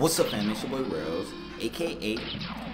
What's up, fam? It's your boy Railz, aka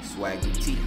Swaggy T.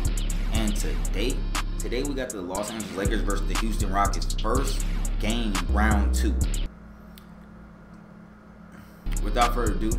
And today, today we got the Los Angeles Lakers versus the Houston Rockets. First game, round two. Without further ado,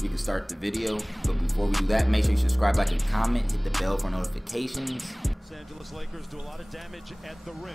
we can start the video. But before we do that, make sure you subscribe, like, and comment. Hit the bell for notifications. Los Angeles Lakers do a lot of damage at the rim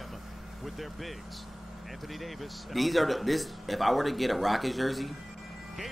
with their bigs. Anthony Davis. These are the this. If I were to get a Rockets jersey,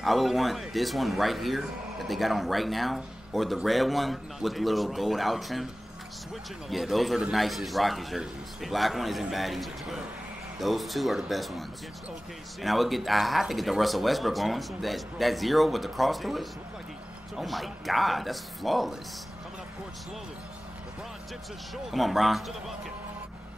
I would want this one right here that they got on right now, or the red one with the little gold out trim. Yeah, those are the nicest Rockets jerseys. The black one isn't bad either. Those two are the best ones. And I would get. I have to get the Russell Westbrook one. That that zero with the cross to it. Oh my. God, that's flawless. Come on, Bron. To the bucket. Eric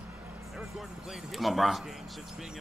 Gordon played his Come on,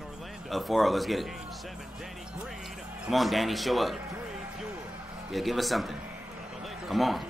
Orlando. Up 4 let's get it. Come on, Danny, show up. Yeah, give us something. Come on. a.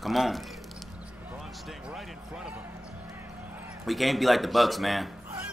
Come on. We can't be like the Bucks, man. A.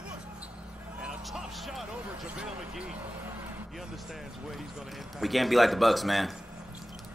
We can't be like the Bucks, man.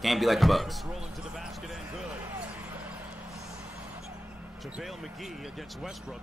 Can't be like the Bucks. JaVale McGee against Westbrook,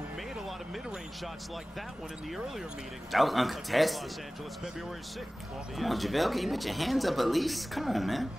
who made a lot of mid-range shots like that one in the earlier meeting. That was uncontested. Los Angeles, February 6th. Come on, JaVale, can you put your hands up at least? Come on, man.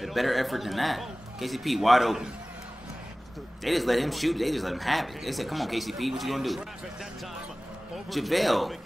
A better effort than that. KCP wide open. They just let him shoot. They just let him have it. They said, "Come on, KCP, what you gonna do?" Trap at that time over JaVale,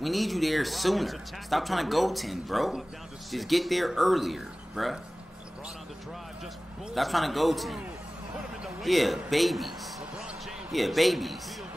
we need you there sooner. Stop trying to goaltend, bro. Just get there earlier, bruh. LeBron on the drive, just bulls Stop trying to go Put him in the rim. Yeah, babies. LeBron James Yeah, babies. field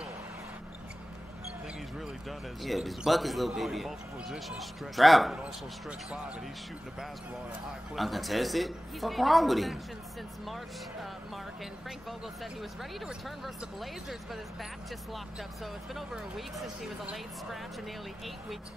he's really done is Yeah, is just buck play his little baby. multiple positions, stretch Travel. four, but also stretch five, and he's shooting the basketball at a high clip. Uncontested. He's Fuck wrong with him? Since March, uh, Mark, and Frank Vogel said he was ready to return versus the Blazers, but his back just locked up. So it's been over a week since he was a late scratch and nearly eight weeks.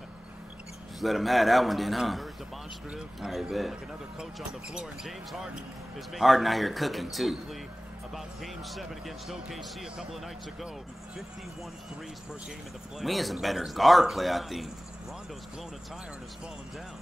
Just let him have that one then, huh? All right, bet. Like another coach on the floor, and James Harden is making Harden out here cooking too. About game seven against OKC a couple of nights ago. 51 threes per game in the playoffs. We need some better guard play, I think. Rondo's blown a tire and has fallen down.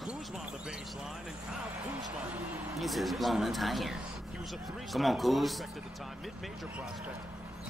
Kuzma on the baseline, and Kyle Kuzma. He says blown a tire. He was a three-star Come on, Kuz. at the time, mid-major prospect.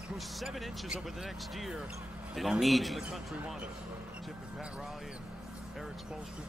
Grew seven inches over the next year. They gonna need you. The country wanted. Chip and Pat Riley and Erik Spoelstra,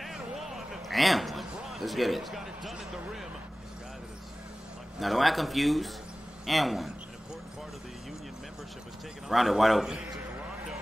and one. And one. LeBron Let's get it. James got it done at the rim. This guy that is Now don't act confused. And one. an important part of the union membership is taking on Rondo wide open. James and Rondo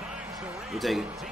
finds the range We'll take it. deep.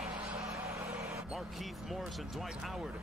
Markieff Morris and Dwight Howard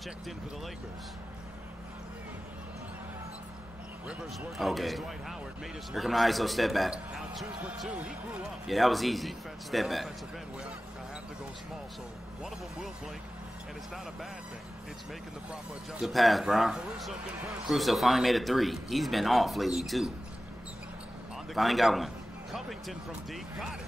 checked in for the Lakers. Rivers working Okay. Dwight Howard, made his Here come the ISO step back. Now two for two. He grew up. Yeah, that was easy. Step back. offensive end where I, I have to go small, so one of them will blink, and it's not a bad thing. It's making the proper adjustment. Good pass, bro. Caruso finally made a three. He's been off lately too. Finally got one. Covington from deep. Got it.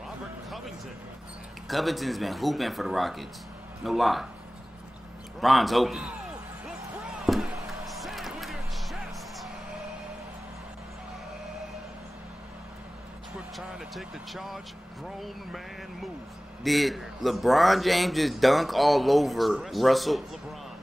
Robert Covington. Covington's been hooping for the Rockets. No lie. Bron's open. Trying to take the charge, grown man move. Did LeBron James just dunk all over Russell? LeBron.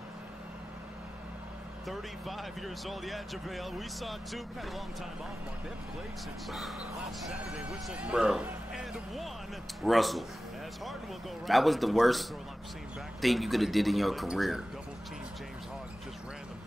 35 years old. Yeah, JaVale. We saw two. A long time off, Mark. They haven't played since last Saturday. Whistle. Bro. And one. Russell. As Harden will go right That was the worst I've seen back thing you could have did in your career. double team James Harden just randomly.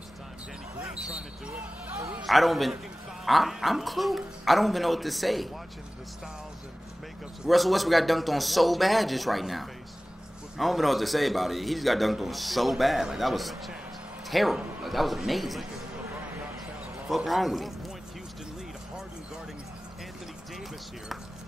This time, Danny Green trying to do it. I don't even. I'm I'm clue. I don't even know what to say. Russell Westbrook got dunked on so bad just right now. I don't even know what to say about it. He just got dunked on so bad. Like that was terrible. Like that was amazing. Fuck wrong with him?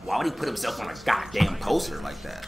Why would he put himself on a goddamn poster like that?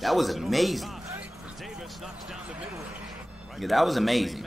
That was amazing. Yeah, that was amazing.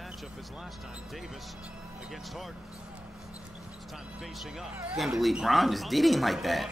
I can't believe Ron just did him like that.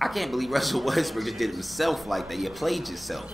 I can't believe Russell Westbrook just did himself like that. You played yourself.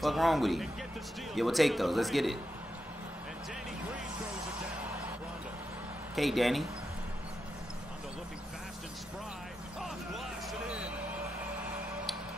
What's wrong with you? Yeah, we'll take those. Let's get it. Okay, Danny.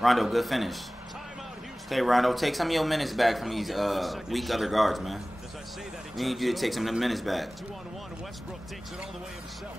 Rondo, good finish. Okay, Rondo, take some of your minutes back from these uh, weak other guards, man. As I say that, he We need you to take some of the minutes back. Two on one, Westbrook takes it all the way himself.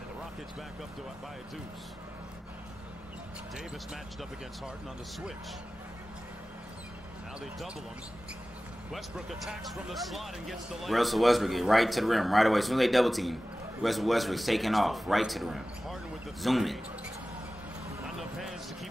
And the Rockets back up to by a deuce. Davis matched up against Harden on the switch. Now they double him. Westbrook attacks from the slot and gets the layup. Russell Westbrook get right to the rim right away. As soon as they double team, Russell Westbrook's taking off right to the rim. Harden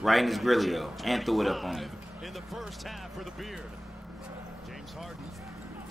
Right in his grillio and threw it up on him. In the first half for the beard. James Harden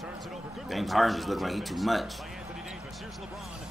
turns it over. Good James. Harden just look like he too much. By Anthony Davis. Here's LeBron.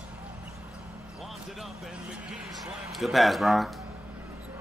It up and McGee Good pass. Bron.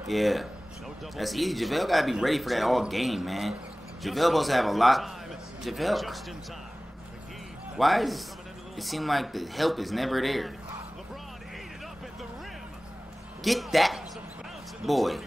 Yeah, that's easy. JaVale gotta be ready for that all game, man. JaVale supposed to have a lot. JaVale, Just in time. McGee why is it seem like the help is never there? LeBron ate it up at the rim. Get that, Some bounce in the boy.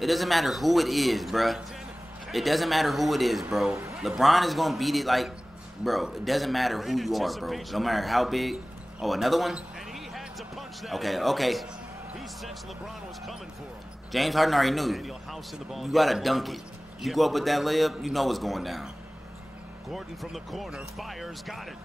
45-year-old leg. It doesn't matter who it is, bruh. It doesn't matter who it is, bro. LeBron is gonna beat it like, bro. It doesn't matter who you are, bro. No matter how big. Oh, another one. And he had to punch that Okay, okay. He sensed LeBron was coming for him. James Harden already knew. Danuel House in the ball. You gotta dunk it. You go up with that layup, you know what's going down. Gordon from the corner fires, got it.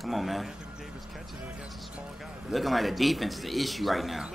Come on, man. Anthony Davis catches it against a small guy. Looking like the defense is the issue right now.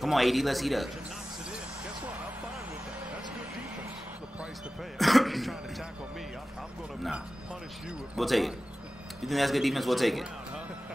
Come on, AD, let's heat up. and knocks it in. Guess what? I'm fine with that. That's good defense. The price to pay. If you're trying to tackle me, I'm, I'm going to Nah. punish you. We'll take it. You think that's good defense? We'll take it.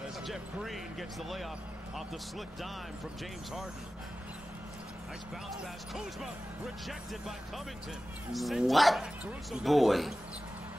As Jeff Green gets the layoff off the slick dime from James Harden. Nice bounce pass. Kuzma rejected by Covington. What? back. Caruso got Boy. it.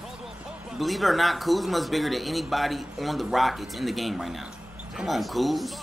Caldwell Pope Believe it or not, Kuzma's bigger than anybody on the Rockets in the game right now. Come on, Kuz.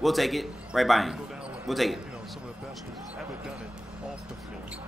We'll take it. Right by him. go down with, We'll take it. You know, some of the best who's ever done it off the floor. There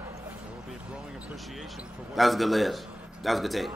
will be a growing appreciation for what That was a good layup. That was a good take.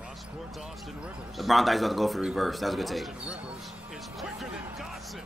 Cross court to LeBron thought he was about to go for the reverse. That was a good take. Austin Rivers is quicker than Gossip.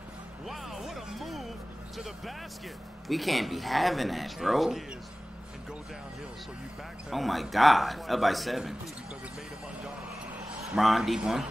Wow, what a move to the basket. We can't be having that, bro. Change gears and go downhill. So you backpedal Oh my God. Up by seven. because it made him unguardable. Ron, deep one.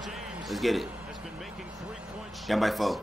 Let's get it. has been making three-point shots. Down by four.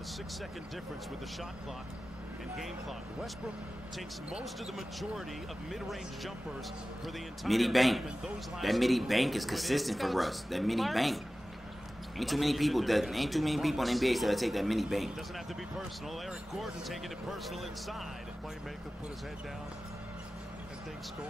It's about a six-second difference with the shot clock and game clock. Westbrook takes most of the majority of mid-range jumpers for the entire Midi bank. game, and those last That midi bank is consistent for Russ. That midi bank. Ain't too many people that ain't too many people in NBA that take that mini bank. Doesn't have to be personal. Eric Gordon taking it personal inside. Playmaker put his head down and things score.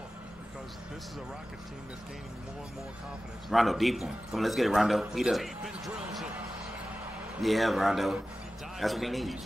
Because this is a Rockets team that's gaining more and more confidence. Rondo deep one. Come on, let's get it, Rondo. Heat up. Deep and drills it. Yeah, Rondo. Dives That's what we need.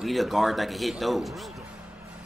We need a guard that can hit those.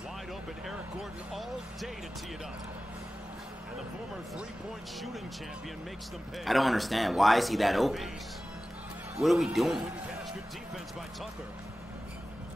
Wide open, Eric Gordon all day to tee it up. And the former three-point shooting champion makes them pay. I don't understand. Why is he that open? What are we doing? Good defense by Tucker.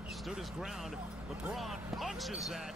Stood his ground. LeBron punches that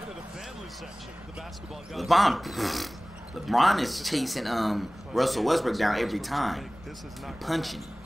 into the family section. The basketball guys. LeBron, LeBron is chasing um Russell Westbrook down every time, This is not punching. And he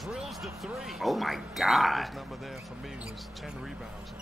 drills the three. Oh my God! His number there for me was 10 rebounds.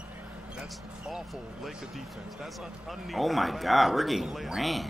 That's awful Laker defense. That's un- Oh my. God! We're getting ran.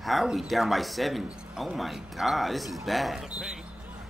How are we down by seven? Oh my God! This is bad.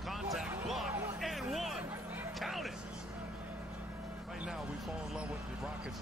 Contact block. And one. Count it. Right now, we fall in love with the Rockets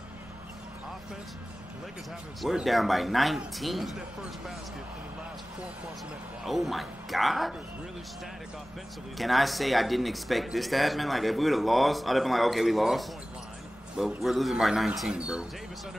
offense. Lakers haven't We're down by 19. Oh my God! Really static offensively. Can I say I didn't expect this to happen? Like if we would have lost, I'd have been like, okay, we lost. But we're losing by 19, bro. Davis one.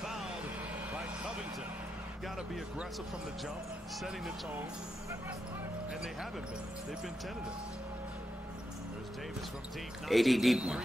Fouled by Covington. Got to be aggressive from the jump, setting the tone. And they haven't been. They've been tentative. There's Davis from deep. AD deep one.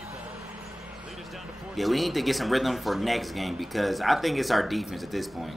Lead is down to 14. Yeah, we need to get some rhythm for next game because I think it's our defense at this point.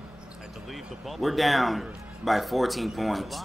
Had to leave the bubble We're down by 14 points.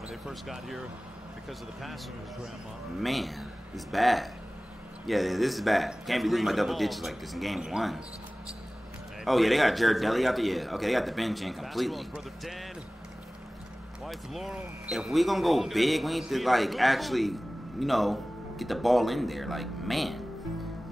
When they first got here because of the passing with grandma. Man, it's bad. Yeah, this is bad. Can't be losing by double digits like this in game one. Oh yeah, they got Jared Dudley out there. Yeah, okay, they got the bench in completely. Basketball's brother Dan, wife Laurel. If we gonna go big, we need to like actually, you know, get the ball in there. Like man,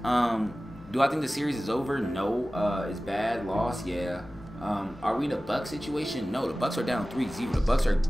um, do I think the series is over? No. Uh, it's bad. Loss. Yeah. Um, are we a Buck situation? No, the Bucks are down 3-0. The Bucks are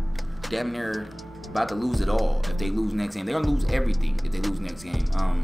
damn near about to lose it all if they lose next game. They're gonna lose everything if they lose next game. Um,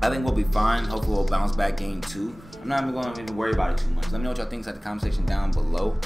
I think we'll be fine. Hopefully, we'll bounce back game two. I'm not even going to even worry about it too much. Let me know what y'all think at the comment section down below.